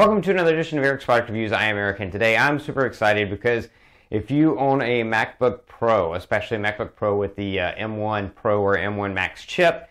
Welcome to another edition of Eric's Product Reviews. I am Eric, and today I'm super excited because if you own a MacBook Pro, especially a MacBook Pro with the uh, M1 Pro or M1 Max chip,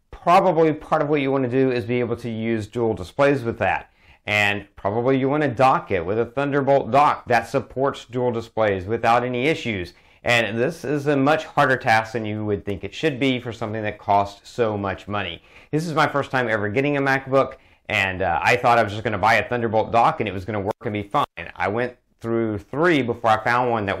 probably part of what you want to do is be able to use dual displays with that. And probably you want to dock it with a Thunderbolt dock that supports dual displays without any issues. And this is a much harder task than you would think it should be for something that costs so much money. This is my first time ever getting a MacBook, and uh, I thought I was just going to buy a Thunderbolt dock and it was going to work and be fine. I went through three before I found one that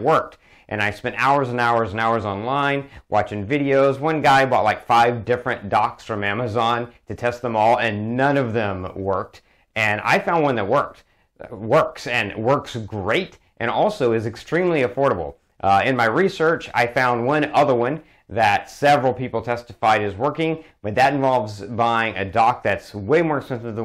worked. And I spent hours and hours and hours online watching videos. One guy bought like five different docks from Amazon to test them all, and none of them worked. And I found one that worked, works, and works great, and also is extremely affordable. Uh, in my research, I found one other one that several people testified is working, but that involves buying a dock that's way more expensive than the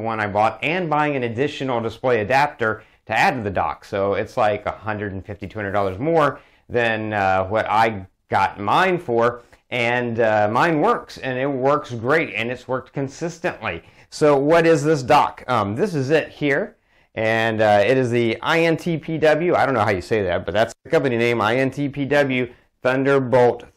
one I bought and buying an additional display adapter to add to the dock. So it's like $150, $200 more than uh, what I got mine for. And uh, mine works, and it works great, and it's worked consistently. So what is this dock? Um, this is it here. And uh, it is the INTPW. I don't know how you say that, but that's the company name, INTPW Thunderbolt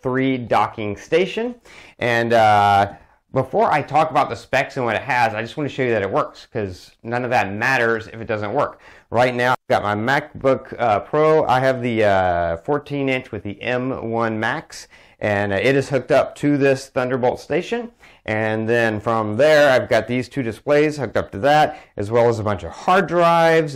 3 docking station. And uh, before I talk about the specs and what it has, I just want to show you that it works because none of that matters if it doesn't work. Right now, I've got my MacBook uh, Pro. I have the uh, 14 inch with the M1 Max, and uh, it is hooked up to this Thunderbolt station. And then from there, I've got these two displays hooked up to that, as well as a bunch of hard drives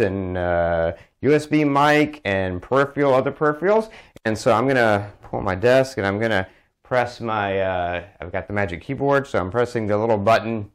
and USB uh, mic and peripheral, other peripherals. And so I'm going to pull my desk and I'm going to press my, uh, I've got the magic keyboard, so I'm pressing the little button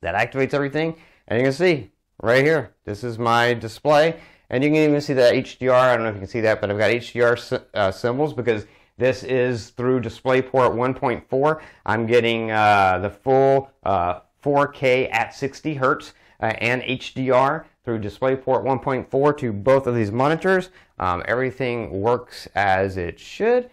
that activates everything. And you can see right here, this is my display. And you can even see the HDR, I don't know if you can see that, but I've got HDR uh, symbols because this is through DisplayPort 1.4. I'm getting uh, the full 4K uh, at 60 hertz uh, and HDR through DisplayPort 1.4 to both of these monitors. Um, everything works as it should.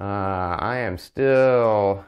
Uh, I am still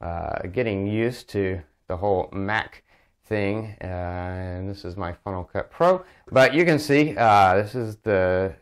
uh, getting used to the whole Mac thing, uh, and this is my Final Cut Pro. But you can see uh, this is the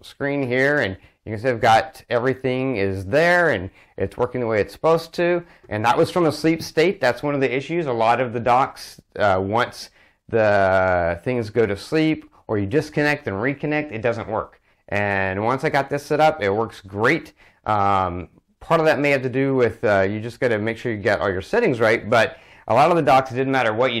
screen here, and you can see I've got everything is there, and it's working the way it's supposed to. And that was from a sleep state. That's one of the issues. A lot of the docks, uh, once the things go to sleep or you disconnect and reconnect, it doesn't work. And once I got this set up, it works great. Um, part of that may have to do with uh, you just got to make sure you get all your settings right, but a lot of the docks, it didn't matter what you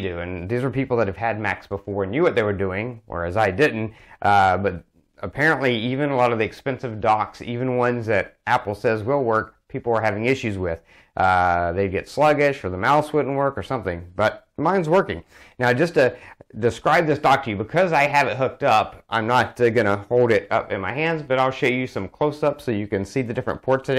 do. And these were people that have had Macs before and knew what they were doing, whereas I didn't. Uh, but apparently, even a lot of the expensive docks, even ones that Apple says will work, people were having issues with. Uh, they get sluggish or the mouse wouldn't work or something, but mine's working. Now, just to describe this dock to you, because I have it hooked up, I'm not uh, going to hold it up in my hands, but I'll show you some close-ups so you can see the different ports that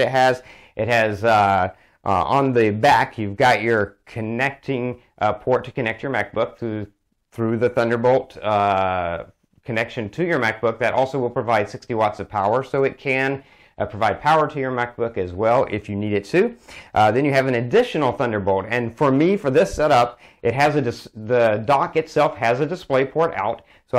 it has. It has, uh, uh on the back, you've got your connecting uh, port to connect your MacBook through, through the Thunderbolt uh, connection to your MacBook. That also will provide 60 watts of power, so it can uh, provide power to your MacBook as well if you need it to. Uh, then you have an additional Thunderbolt, and for me, for this setup, it has a the dock itself has a display port out. So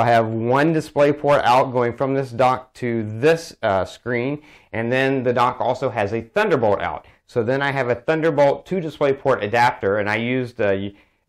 I have one display port out going from this dock to this uh, screen, and then the dock also has a Thunderbolt out. So then I have a Thunderbolt to DisplayPort adapter, and I used uh,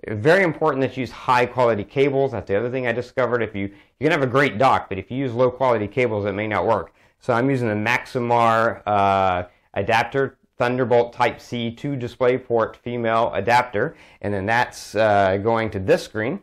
very important that you use high quality cables. That's the other thing I discovered. If you you can have a great dock, but if you use low quality cables, it may not work. So I'm using the Maxomar uh, adapter Thunderbolt Type-C to DisplayPort female adapter, and then that's uh, going to this screen.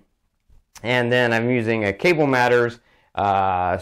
And then I'm using a Cable Matters uh, uh,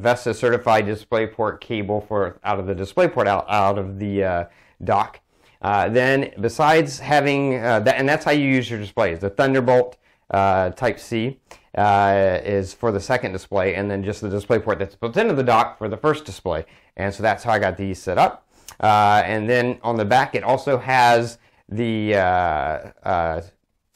VESA certified DisplayPort cable for out of the DisplayPort out, out of the uh, dock. Uh, then besides having that, and that's how you use your displays, the Thunderbolt Type-C uh, is for the second display, and then just the display port that's built into the dock for the first display. And so that's how I got these set up. Uh, and then on the back, it also has the uh,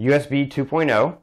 USB uh, 2.0.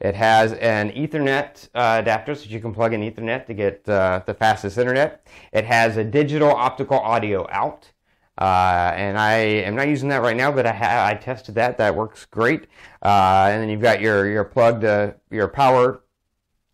It has an Ethernet uh, adapter, so you can plug in Ethernet to get uh, the fastest internet. It has a digital optical audio out. Uh, and I am not using that right now, but I, I tested that. That works great. Uh, and then you've got your your plug to your power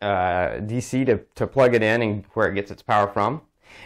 uh, DC to, to plug it in and where it gets its power from.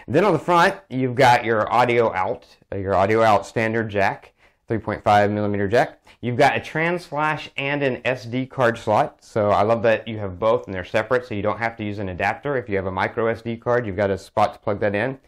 Then on the front, you've got your audio out, uh, your audio out standard jack, 3.5 millimeter jack. You've got a trans flash and an SD card slot. So I love that you have both and they're separate so you don't have to use an adapter. If you have a micro SD card, you've got a spot to plug that in.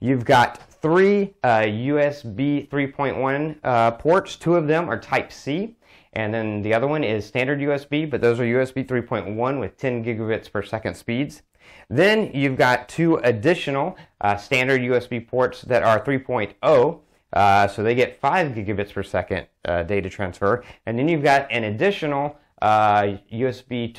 You've got three uh, USB 3.1 uh, ports. Two of them are Type C. And then the other one is standard USB, but those are USB 3.1 with 10 gigabits per second speeds. Then you've got two additional uh, standard USB ports that are 3.0. Uh, so they get 5 gigabits per second uh, data transfer. And then you've got an additional USB uh,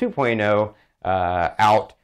2.0 uh, out,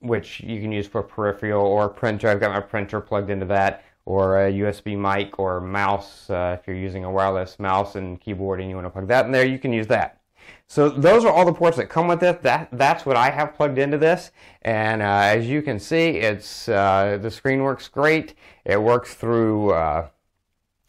which you can use for peripheral or printer. I've got my printer plugged into that, or a USB mic or mouse. Uh, if you're using a wireless mouse and keyboard and you want to plug that in there, you can use that. So those are all the ports that come with it. That that's what I have plugged into this, and uh, as you can see, it's uh, the screen works great. It works through uh,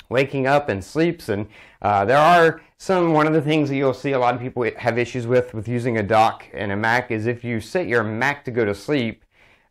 waking up and sleeps. And uh, there are some, one of the things that you'll see a lot of people have issues with with using a dock and a Mac is if you set your Mac to go to sleep,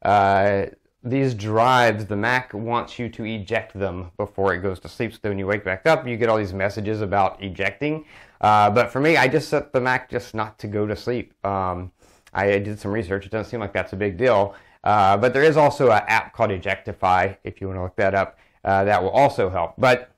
uh, these drives, the Mac wants you to eject them before it goes to sleep. So when you wake back up, you get all these messages about ejecting. Uh, but for me, I just set the Mac just not to go to sleep. Um, I did some research. It doesn't seem like that's a big deal. Uh, but there is also an app called Ejectify, if you want to look that up. Uh, that will also help. But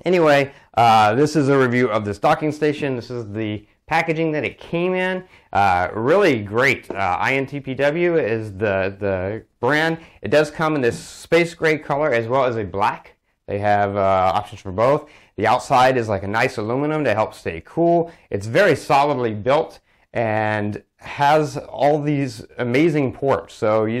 Anyway, uh, this is a review of this docking station. This is the packaging that it came in. Uh, really great. Uh, INTPW is the, the brand. It does come in this space gray color as well as a black. They have uh, options for both. The outside is like a nice aluminum to help stay cool. It's very solidly built and has all these amazing ports. So you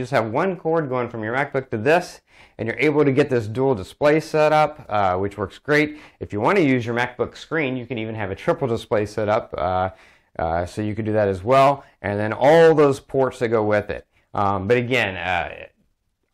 just have one cord going from your MacBook to this and you're able to get this dual display set up, uh, which works great. If you want to use your MacBook screen, you can even have a triple display set up, uh, uh, so you could do that as well. And then all those ports that go with it. Um, but again, uh,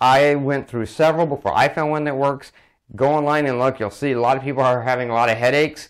I went through several before I found one that works. Go online and look. You'll see a lot of people are having a lot of headaches.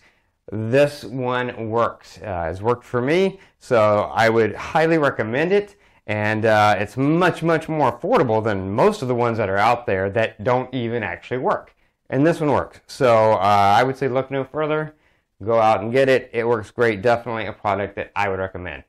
This one works. Uh, it's worked for me, so I would highly recommend it and uh, it's much much more affordable than most of the ones that are out there that don't even actually work. And this one works. So uh, i would say look no further. Go out and get it. It works great. Definitely a product that i would recommend.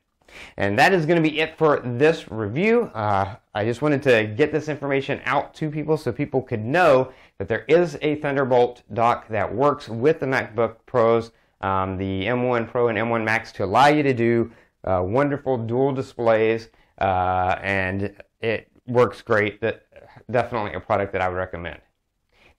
And that is going to be it for this review. Uh, i just wanted to get this information out to people so people could know that there is a thunderbolt dock that works with the macbook pros. Um, the m1 pro and m1 max to allow you to do uh, wonderful dual displays uh, and it works great. That definitely a product that I would recommend.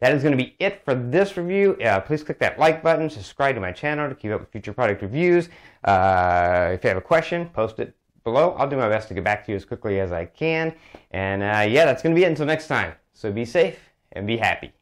That is going to be it for this review. Uh, please click that like button, subscribe to my channel to keep up with future product reviews. Uh, if you have a question, post it below. I'll do my best to get back to you as quickly as I can. And uh, yeah, that's going to be it until next time. So be safe and be happy.